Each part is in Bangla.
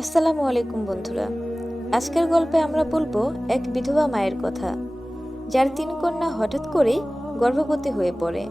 আসসালামু আলাইকুম বন্ধুরা। আজকের গল্পে আমরা বলব এক বিধবা মায়ের কথা, যার তিন কন্যা হঠাৎ করেই গর্ভবতী হয়ে পড়ে।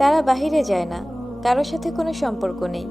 তারা বাহিরে যায় না কারোর সাথে কোনো সম্পর্ক নেই,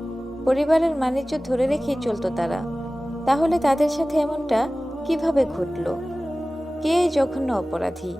পরিবারের বাণিজ্য ধরে রেখেই চলতো তারা। তাহলে তাদের সাথে এমনটা কীভাবে ঘটলো? কে জঘন্য অপরাধী?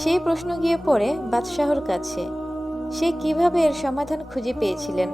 সেই প্রশ্ন গিয়ে পড়ে বাদশাহর কাছে, সে কীভাবে এর সমাধান খুঁজে পেয়েছিলেন?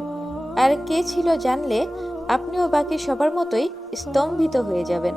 আর কে ছিল জানলে আপনিও বাকি সবার মতোই স্তম্ভিত হয়ে যাবেন।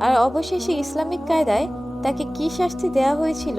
আর অবশেষে ইসলামিক কায়দায় তাকে কি শাস্তি দেওয়া হয়েছিল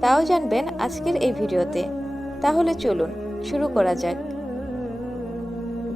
তাও জানবেন আজকের এই ভিডিওতে। তাহলে চলুন, শুরু করা যাক।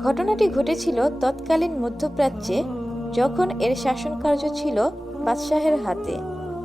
ঘটনাটি ঘটেছিল তৎকালীন মধ্যপ্রাচ্যে যখন এর শাসন কার্য ছিল বাদশাহের হাতে।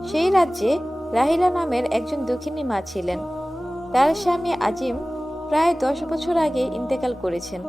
সেই রাজ্যে রাহিলা নামের একজন দক্ষিণী মা ছিলেন। তার স্বামী আজিম প্রায় দশ বছর আগে ইন্তেকাল করেছেন।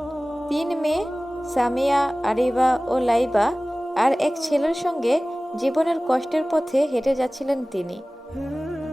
তিন মেয়ে সামিয়া আরিবা ও লাইবা আর এক ছেলের সঙ্গে জীবনের কষ্টের পথে হেঁটে যাচ্ছিলেন তিনি।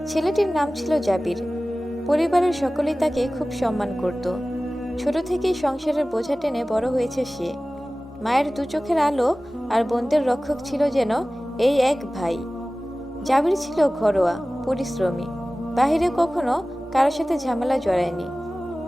ছেলেটির নাম ছিল জাবির। পরিবারের সকলেই তাকে খুব সম্মান করত। ছোট থেকেই সংসারের বোঝা টেনে বড় হয়েছে সে। মায়ের দু চোখের আলো আর বোনদের রক্ষক ছিল যেন এই এক ভাই। জাবির ছিল ঘরোয়া, পরিশ্রমী। বাহিরে কখনো কারোর সাথে ঝামেলা জড়ায়নি।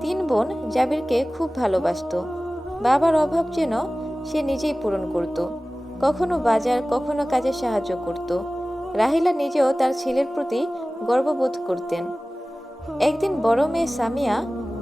তিন বোন জাবিরকে খুব ভালোবাসতো। বাবার অভাব যেন সে নিজেই পূরণ করত। কখনো বাজার, কখনো কাজে সাহায্য করত। রাহিলা নিজেও তার ছেলের প্রতি গর্ববোধ করতেন। একদিন বড় মেয়ে সামিয়া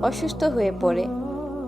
অসুস্থ হয়ে পড়ে।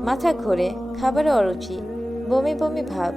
মাথা ঘোরে খাবারে অরুচি, বমি বমি ভাব।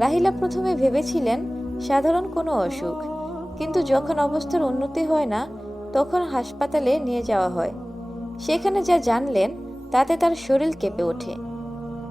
রাহিলা প্রথমে ভেবেছিলেন সাধারণ কোনো অসুখ, কিন্তু যখন অবস্থার উন্নতি হয় না, তখন হাসপাতালে নিয়ে যাওয়া হয়। সেখানে যা জানলেন, তাতে তার শরীর কেঁপে ওঠে।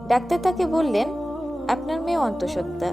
ডাক্তার তাকে বললেন, আপনার মেয়ে অন্তঃসত্ত্বা।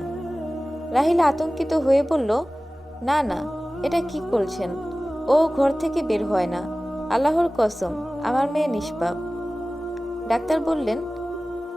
রাহিলা আতঙ্কিত হয়ে বলল, না না, এটা কি করছেন? ও ঘর থেকে বের হয় না। আল্লাহর কসম, আমার মেয়ে নিষ্পাপ। ডাক্তার বললেন,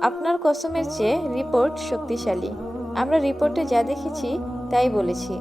আপনার কসমের চেয়ে রিপোর্ট শক্তিশালী। আমরা রিপোর্টে যা দেখেছি, তাই বলেছি।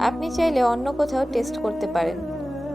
আপনি চাইলে অন্য কোথাও টেস্ট করতে পারেন।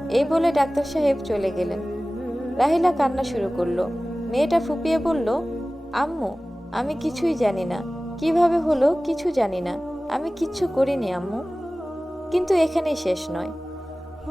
এই বলে ডাক্তার সাহেব চলে গেলেন। রাহিলা কান্না শুরু করল। মেয়েটা ফুপিয়ে বলল, আম্মু আমি কিছুই জানি না। কীভাবে হলো কিছু জানি না। আমি কিচ্ছু করিনি, আম্মু। কিন্তু এখানেই শেষ নয়।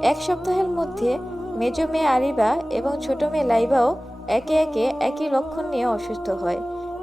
এক সপ্তাহের মধ্যে মেজ মেয়ে আরিবা এবং ছোট মেয়ে লাইবাও একে একে একই লক্ষণ নিয়ে অসুস্থ হয়।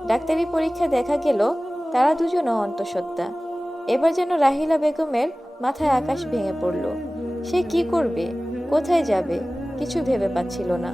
ডাক্তারি পরীক্ষা দেখা গেল, তারা দুজনও অন্তঃসত্ত্বা। এবার যেন রাহিলা বেগমের মাথায় আকাশ ভেঙে পড়ল। সে কি করবে? কোথায় যাবে? কিছু ভেবে পাচ্ছিল না।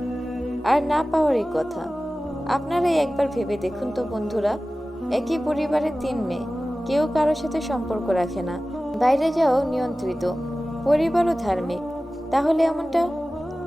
আর না পাওয়ারই কথা। আপনারাই একবার ভেবে দেখুন তো বন্ধুরা, একই পরিবারের তিন মেয়ে, কেউ কারোর সাথে সম্পর্ক রাখে না, বাইরে যাও নিয়ন্ত্রিত, পরিবারও ধার্মিক, তাহলে এমনটা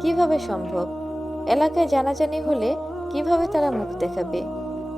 কীভাবে সম্ভব? এলাকায় জানাজানি হলে কীভাবে তারা মুখ দেখাবে?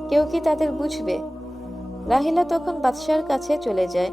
কেউ কি তাদের বুঝবে? রাহিলা তখন বাদশাহর কাছে চলে যায়,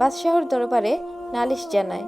বাদশাহর দরবারে নালিশ জানায়,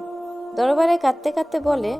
দরবারে কাঁদতে কাঁদতে বলে,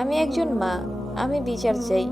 আমি একজন মা, আমি বিচার চাই।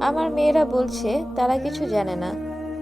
আমার মেয়েরা বলছে, তারা কিছু জানে না।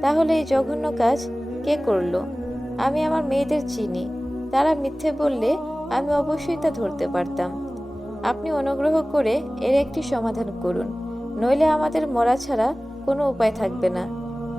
তাহলে এই জঘন্য কাজ কে করল? আমি আমার মেয়েদের চিনি। তারা মিথ্যে বললে আমি অবশ্যই তা ধরতে পারতাম। আপনি অনুগ্রহ করে এর একটি সমাধান করুন, নইলে আমাদের মরা ছাড়া কোনো উপায় থাকবে না।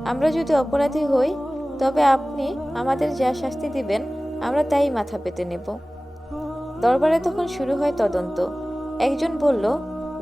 আমরা যদি অপরাধী হই, তবে আপনি আমাদের যা শাস্তি দিবেন, আমরা তাই মাথা পেতে নেব। দরবারে তখন শুরু হয় তদন্ত। একজন বলল,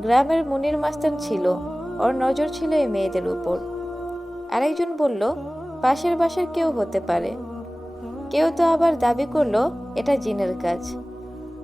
গ্রামের মুনির মাস্তান ছিল। ওর নজর ছিল এই মেয়েদের উপর। আরেকজন বলল, পাশের বাসার কেউ হতে পারে। কেউ তো আবার দাবি করল, এটা জিনের কাজ।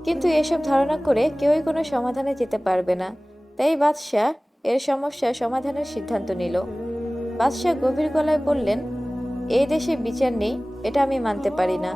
কিন্তু এসব ধারণা করে কেউই কোনো সমাধানে যেতে পারবে না। তাই বাদশাহ এর সমস্যা সমাধানের সিদ্ধান্ত নিল। বাদশাহ গভীর গলায় বললেন, এই দেশে বিচার নেই, এটা আমি মানতে পারি না।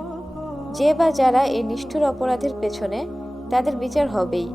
যে বা যারা এই নিষ্ঠুর অপরাধের পেছনে, তাদের বিচার হবেই।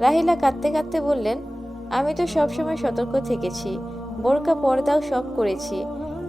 রাহিলা কাঁদতে কাঁদতে বললেন আমি তো সবসময় সতর্ক থেকেছি। বোরকা পর্দাও সব করেছি।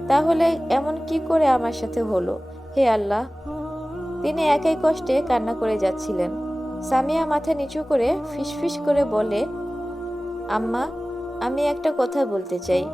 তাহলে এমন কি করে আমার সাথে হলো? হে আল্লাহ। তিনি একাই কষ্টে কান্না করে যাচ্ছিলেন। সামিয়া মাথা নিচু করে ফিসফিস করে বলে, আম্মা, আমি একটা কথা বলতে চাই,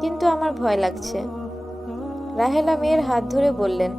কিন্তু আমার ভয় লাগছে। রাহেলা মেয়ের হাত ধরে বললেন,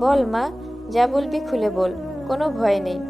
বল মা, যা বলবি খুলে বল, কোনো ভয় নেই।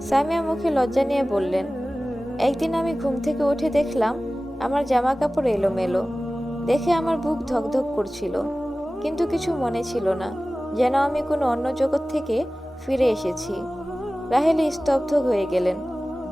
সামিয়া মুখে লজ্জা নিয়ে বললেন একদিন আমি ঘুম থেকে উঠে দেখলাম আমার জামা কাপড় এলোমেলো। দেখে আমার বুক ধকধক করছিল, কিন্তু কিছু মনে ছিল না, যেন আমি কোনো অন্য জগৎ থেকে ফিরে এসেছি। রাহেলা স্তব্ধ হয়ে গেলেন।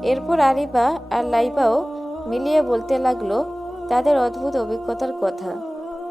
এরপর আরিবা আর লাইবাও মিলিয়ে বলতে লাগল, তাদের অদ্ভুত অভিজ্ঞতার কথা।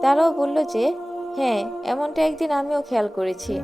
তারাও বলল যে হ্যাঁ এমনটা একদিন আমিও খেয়াল করেছি।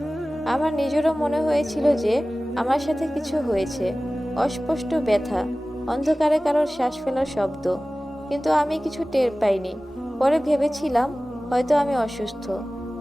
আমার নিজেরও মনে হয়েছিল যে, আমার সাথে কিছু হয়েছে। অস্পষ্ট ব্যথা অন্ধকারে কারোর শ্বাস ফেলার শব্দ। কিন্তু আমি কিছু টের পাইনি। পরে ভেবেছিলাম, হয়তো আমি অসুস্থ।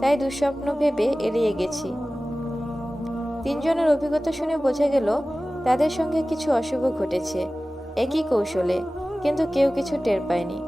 তাই দুঃস্বপ্ন ভেবে এড়িয়ে গেছি। তিনজনের অভিজ্ঞতা শুনে বোঝা গেল, তাদের সঙ্গে কিছু অশুভ ঘটেছে। একই কৌশলে, কিন্তু কেউ কিছু টের পায়নি।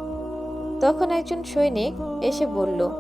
তখন একজন সৈনিক এসে বলল,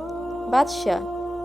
বাদশাহ,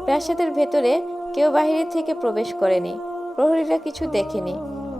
প্রাসাদের ভেতরে কেউ বাহিরে থেকে প্রবেশ করেনি। প্রহরীরা কিছু দেখেনি।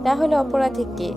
তাহলে অপরাধী কে?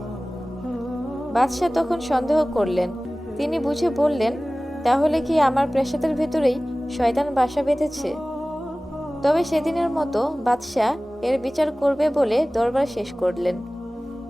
বাদশাহ তখন সন্দেহ করলেন। তিনি বুঝে বললেন, তাহলে কি আমার প্রাসাদের ভেতরেই শয়তান বাসা বেঁধেছে? তবে সেদিনের মতো বাদশাহ এর বিচার করবে বলে দরবার শেষ করলেন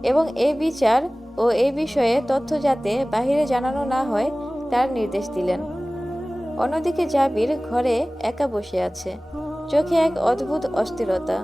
এবং এই বিচার ও এই বিষয়ে তথ্য যাতে বাহিরে জানানো না হয়, তার নির্দেশ দিলেন। অন্যদিকে জাবির ঘরে একা বসে আছে। চোখে এক অদ্ভুত অস্থিরতা।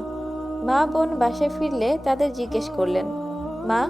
মা বোন বাসায় ফিরলে তাদের জিজ্ঞেস করলেন, মা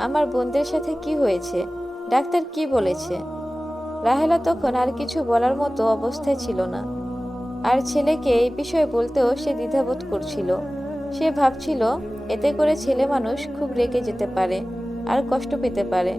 আমার বোনদের সাথে কি হয়েছে? ডাক্তার কি বলেছে? রাহেলা তখন আর কিছু বলার মতো অবস্থায় ছিল না। আর ছেলেকে এই বিষয়ে বলতেও সে দ্বিধাবোধ করছিল। সে ভাবছিল, এতে করে ছেলে মানুষ খুব রেগে যেতে পারে, আর কষ্ট পেতে পারে।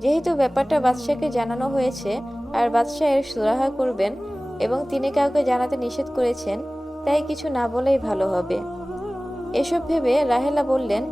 যেহেতু ব্যাপারটা বাদশাকে জানানো হয়েছে, আর বাদশাহ এর সুরাহা করবেন এবং তিনি কাউকে জানাতে নিষেধ করেছেন, তাই কিছু না বলেই ভালো হবে। এসব ভেবে রাহেলা বললেন,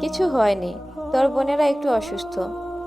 কিছু হয়নি। তোর বোনেরা একটু অসুস্থ,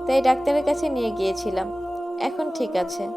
তাই ডাক্তারের কাছে নিয়ে গিয়েছিলাম। এখন ঠিক আছে।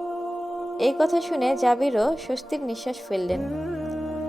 এই কথা শুনে জাবিরও স্বস্তির নিঃশ্বাস ফেললেন।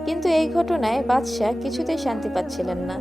কিন্তু এই ঘটনায় বাদশাহ কিছুতেই শান্তি পাচ্ছিলেন না।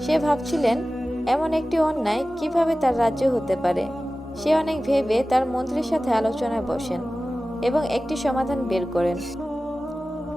সে ভাবছিলেন, এমন একটি অন্যায় কীভাবে তার রাজ্য হতে পারে? সে অনেক ভেবে তার মন্ত্রীর সাথে আলোচনায় বসেন এবং একটি সমাধান বের করেন।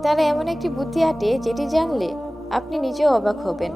তারা এমন একটি বুদ্ধি আটে যেটি জানলে আপনি নিজেও অবাক হবেন।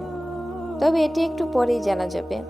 তবে এটি একটু পরেই জানা যাবে।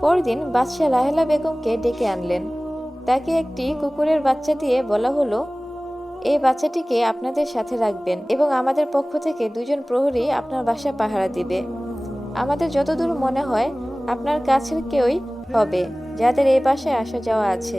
পরদিন বাদশাহ রাহেলা বেগমকে ডেকে আনলেন। তাকে একটি কুকুরের বাচ্চা দিয়ে বলা হলো এই বাচ্চাটিকে আপনাদের সাথে রাখবেন এবং আমাদের পক্ষ থেকে দুজন প্রহরী আপনার বাসা পাহারা দিবে। আমাদের যতদূর মনে হয়, আপনার কাছের কেউই হবে, যাদের এই বাসায় আসা যাওয়া আছে।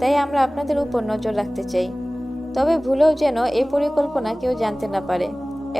তাই আমরা আপনাদের উপর নজর রাখতে চাই। তবে ভুলেও যেন এই পরিকল্পনা কেউ জানতে না পারে,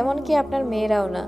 এমনকি আপনার মেয়েরাও না।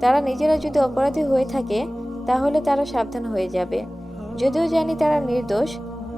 তারা নিজেরা যদি অপরাধী হয়ে থাকে তাহলে তারা সাবধান হয়ে যাবে। যদিও জানি তারা নির্দোষ,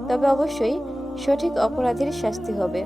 তবে অবশ্যই সঠিক অপরাধীর শাস্তি হবে।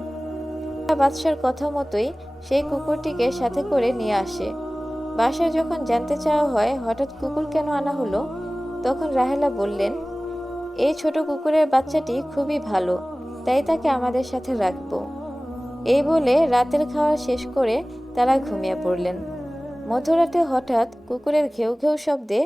বাদশার কথা মতোই সেই কুকুরটিকে সাথে করে নিয়ে আসে। বাসায় যখন জানতে চাওয়া হয় হঠাৎ কুকুর কেন আনা হলো, তখন রাহেলা বললেন, এই ছোট কুকুরের বাচ্চাটি খুবই ভালো, তাই তাকে আমাদের সাথে রাখব। এই বলে রাতের খাওয়া শেষ করে তারা ঘুমিয়ে পড়লেন। মধ্যরাতে হঠাৎ কুকুরের ঘেউ ঘেউ শব্দে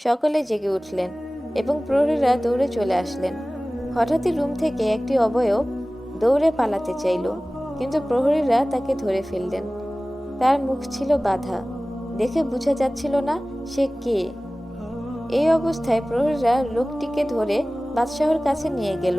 সকলে জেগে উঠলেন এবং প্রহরীরা দৌড়ে চলে আসলেন। হঠাৎই রুম থেকে একটি অবয়ব দৌড়ে পালাতে চাইল, কিন্তু প্রহরীরা তাকে ধরে ফেললেন। তার মুখ ছিল বাধা, দেখে বোঝা যাচ্ছিল না সে কে। এই অবস্থায় প্রহরীরা লোকটিকে ধরে বাদশাহর কাছে নিয়ে গেল।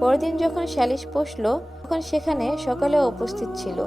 পরদিন যখন সালিশ বসল, তখন সেখানে সকালে উপস্থিত ছিল।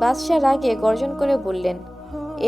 বাদশাহ রাগে গর্জন করে বললেন,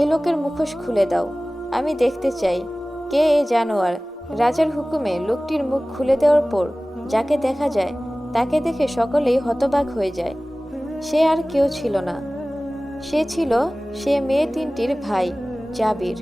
এ লোকের মুখোশ খুলে দাও। আমি দেখতে চাই, কে এ জানোয়ার? রাজার হুকুমে লোকটির মুখ খুলে দেওয়ার পর যাকে দেখা যায়, তাকে দেখে সকলেই হতবাক হয়ে যায়। সে আর কেউ ছিল না। সে ছিল সে মেয়ে তিনটির ভাই, জাবির।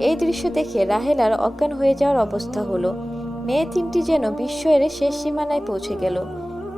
এই দৃশ্য দেখে রাহেলার অজ্ঞান হয়ে যাওয়ার অবস্থা হলো। মেয়ে তিনটি যেন বিস্ময়ের শেষ সীমানায় পৌঁছে গেল।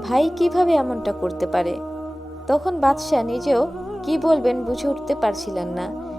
ভাই কীভাবে এমনটা করতে পারে? তখন বাদশাহ নিজেও কি বলবেন বুঝে উঠতে পারছিলেন না।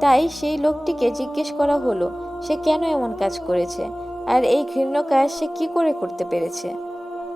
তাই সেই লোকটিকে জিজ্ঞেস করা হলো, সে কেন এমন কাজ করেছে? আর এই ঘৃণ্য কাজ সে কি করে করতে পেরেছে?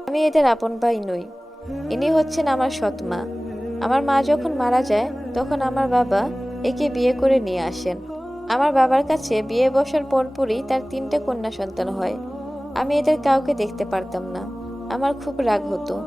আমি এদের আপন ভাই নই। ইনি হচ্ছেন আমার সৎ মা। আমার মা যখন মারা যায়, তখন আমার বাবা একে বিয়ে করে নিয়ে আসেন। আমার বাবার কাছে বিয়ে বসার পরপরই তার তিনটে কন্যা সন্তান হয়। আমি এদের কাউকে দেখতে পারতাম না। আমার খুব রাগ হতো।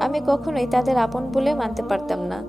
আমি কখনোই তাদের আপন বলে মানতে পারতাম না।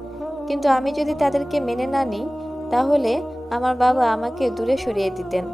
কিন্তু আমি যদি তাদেরকে মেনে না নিই, তাহলে আমার বাবা আমাকে দূরে সরিয়ে দিতেন।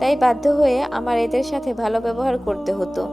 তাই বাধ্য হয়ে আমার এদের সাথে ভালো ব্যবহার করতে হতো।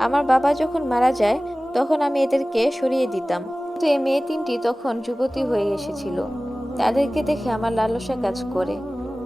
আমার বাবা যখন মারা যায়, তখন আমি এদেরকে সরিয়ে দিতাম। কিন্তু এই মেয়ে তিনটি তখন যুবতী হয়ে এসেছিল। তাদেরকে দেখে আমার লালসা কাজ করে।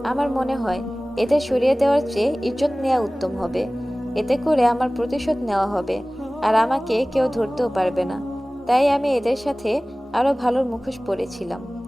আমার মনে হয়, এদের সরিয়ে দেওয়ার চেয়ে ইজ্জত নেওয়া উত্তম হবে। এতে করে আমার প্রতিশোধ নেওয়া হবে। আর আমাকে কেউ ধরতেও পারবে না। তাই আমি এদের সাথে আরও ভালোর মুখোশ পরেছিলাম।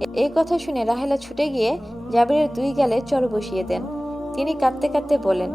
এই কথা শুনে রাহেলা ছুটে গিয়ে জাবিরের দুই গালে চর বসিয়ে দেন। তিনি কাঁদতে কাঁদতে বলেন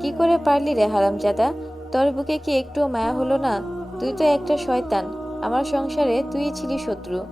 কি করে পারলি রে হারামজাদা? তোর বুকে কি একটুও মায়া হলো না? তুই তো একটা শয়তান। আমার সংসারে তুই ছিলি শত্রু।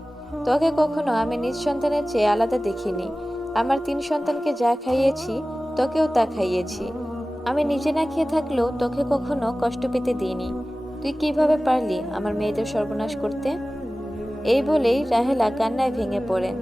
তোকে কখনো আমি নিজ সন্তানের চেয়ে আলাদা দেখিনি। আমার তিন সন্তানকে যা খাইয়েছি, তোকেও তা খাইয়েছি। আমি নিজে না খেয়ে থাকলেও তোকে কখনো কষ্ট পেতে দিইনি। তুই কীভাবে পারলি আমার মেয়েদের সর্বনাশ করতে? এই বলেই রাহেলা কান্নায় ভেঙে পড়েন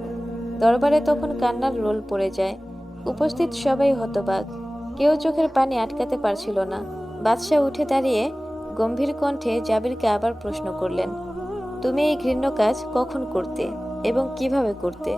দরবারে তখন কান্নার রোল পড়ে যায়। উপস্থিত সবাই হতবাক। কেউ চোখের পানি আটকাতে পারছিল না। বাদশাহ উঠে দাঁড়িয়ে গম্ভীর কণ্ঠে জাবিরকে আবার প্রশ্ন করলেন, তুমি এই ঘৃণ্য কাজ কখন করতে এবং কীভাবে করতে?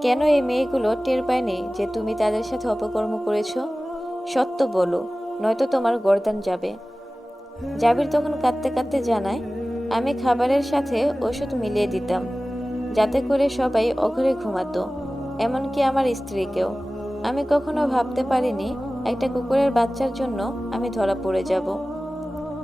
কেন এই মেয়েগুলো টের পায়নি যে তুমি তাদের সাথে অপকর্ম করেছ? সত্য বলো, নয়তো তোমার গর্দান যাবে। জাবির তখন কাঁদতে কাঁদতে জানায় আমি খাবারের সাথে ওষুধ মিলিয়ে দিতাম, যাতে করে সবাই অঘরে ঘুমাতো, এমনকি আমার স্ত্রীকেও। আমি কখনো ভাবতে পারিনি একটা কুকুরের বাচ্চার জন্য আমি ধরা পড়ে যাব।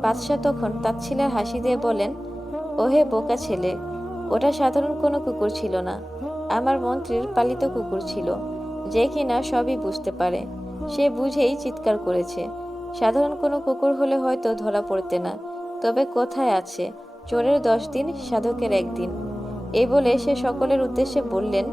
বাদশাহ তখন তাচ্ছিলার হাসি দিয়ে বলেন, ওহে বোকা ছেলে, ওটা সাধারণ কোনো কুকুর ছিল না। আমার মন্ত্রীর পালিত কুকুর ছিল, যে কিনা সবই বুঝতে পারে। সে বুঝেই চিৎকার করেছে। সাধারণ কোনো কুকুর হলে হয়তো ধরা পড়তে না, তবে কোথায় আছে চোরের দশ দিন, সাধকের একদিন। এই বলে সে সকলের উদ্দেশ্যে বললেন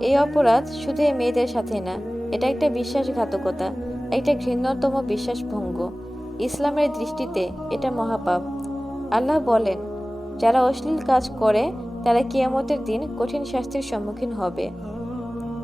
এই অপরাধ শুধু এই মেয়েদের সাথে না, এটা একটা বিশ্বাসঘাতকতা, একটা ঘৃণ্যতম বিশ্বাসভঙ্গ। ইসলামের দৃষ্টিতে এটা মহাপাপ। আল্লাহ বলেন, যারা অশ্লীল কাজ করে, তারা কিয়ামতের দিন কঠিন শাস্তির সম্মুখীন হবে।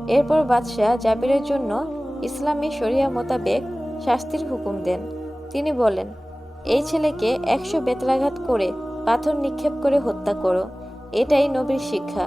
এরপর বাদশাহ জাবিরের জন্য ইসলামী শরিয়া মোতাবেক শাস্তির হুকুম দেন। তিনি বলেন, এই ছেলেকে একশো বেতরাঘাত করে পাথর নিক্ষেপ করে হত্যা করো। এটাই নবীর শিক্ষা।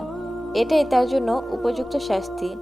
এটাই তার জন্য উপযুক্ত শাস্তি।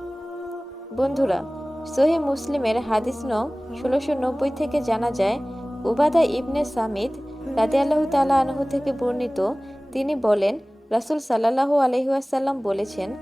বন্ধুরা, সহি মুসলিমের হাদিস নং ষোলোশো নব্বই থেকে জানা যায়, উবাদা ইবনে সামিদ রাতে আল্লাহ তালা আনহু থেকে বর্ণিত, তিনি বলেন, রাসুল সাল্লাহু আলহিহাসাল্লাম বলেছেন,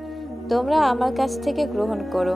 তোমরা আমার কাছ থেকে গ্রহণ করো।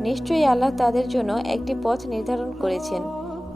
নিশ্চয়ই আল্লাহ তাদের জন্য একটি পথ নির্ধারণ করেছেন।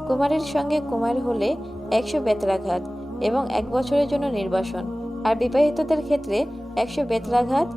কুমারের সঙ্গে কুমার হলে একশো বেতরাঘাত এবং এক বছরের জন্য নির্বাসন। আর বিবাহিতদের ক্ষেত্রে একশো বেতলাঘাত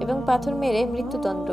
এবং পাথর মেরে মৃত্যুদণ্ড।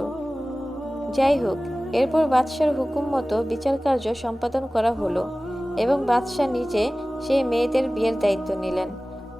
যাই হোক, এরপর বাদশার হুকুম মতো বিচার কার্য সম্পাদন করা হলো এবং বাদশাহ নিজে সেই মেয়েদের বিয়ের দায়িত্ব নিলেন।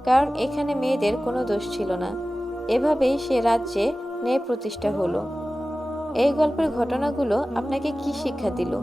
কারণ এখানে মেয়েদের কোনো দোষ ছিল না। এভাবেই সে রাজ্যে ন্যায় প্রতিষ্ঠা হলো। এই গল্পের ঘটনাগুলো আপনাকে কি শিক্ষা দিল?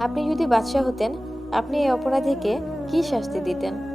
আপনি যদি বাদশাহ হতেন, আপনি এই অপরাধীকে কি শাস্তি দিতেন?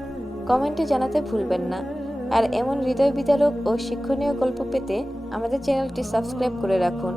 কমেন্টে জানাতে ভুলবেন না। আর এমন হৃদয় বিদারক ও শিক্ষণীয় গল্প পেতে আমাদের চ্যানেলটি সাবস্ক্রাইব করে রাখুন।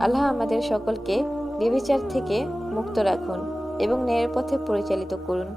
আল্লাহ আমাদের সকলকে বিবিচার থেকে মুক্ত রাখুন এবং ন্যায়ের পথে পরিচালিত করুন।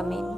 আমিন।